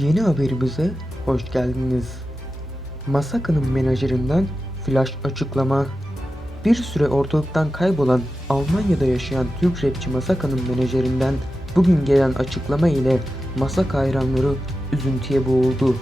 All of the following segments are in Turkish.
Yeni haberimize hoş geldiniz. Masaka'nın menajerinden flash açıklama. Bir süre ortalıktan kaybolan Almanya'da yaşayan Türk rapçi Masaka'nın menajerinden bugün gelen açıklama ile Masaka hayranları üzüntüye boğuldu.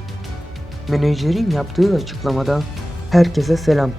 Menajerin yaptığı açıklamada herkese selam.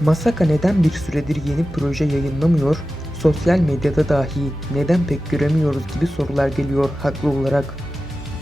Masaka neden bir süredir yeni proje yayınlamıyor? Sosyal medyada dahi neden pek göremiyoruz gibi sorular geliyor haklı olarak.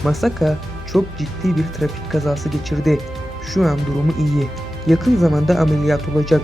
Masaka çok ciddi bir trafik kazası geçirdi. Şu an durumu iyi. Yakın zamanda ameliyat olacak.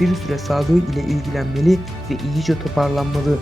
Bir süre sağlığı ile ilgilenmeli ve iyice toparlanmalı.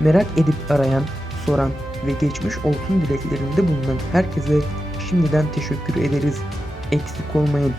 Merak edip arayan, soran ve geçmiş olsun dileklerinde bulunan herkese şimdiden teşekkür ederiz. Eksik olmayın.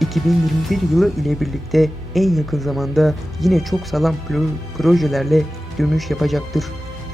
2021 yılı ile birlikte en yakın zamanda yine çok sağlam pro- projelerle dönüş yapacaktır.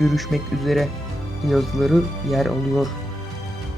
Görüşmek üzere yazıları yer alıyor.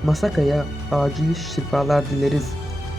Masaka'ya acil şifalar dileriz.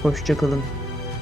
Hoşçakalın.